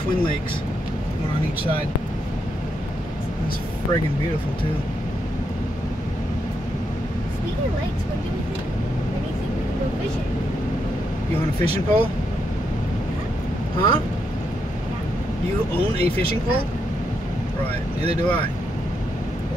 twin lakes, one on each side. It's friggin' beautiful too. Speaking of lakes, when do you think? When do you think we can go fishing? You own a fishing pole? Huh? Yeah. You own a fishing pole? Right, neither do I.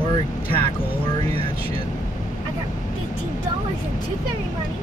Or a tackle or any of that shit. I got fifteen dollars in tooth fairy money.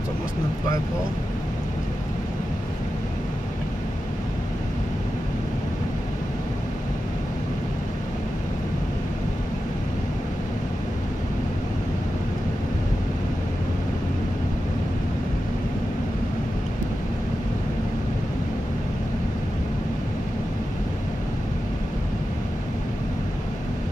It's almost enough to buy a pole.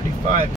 Thirty-five.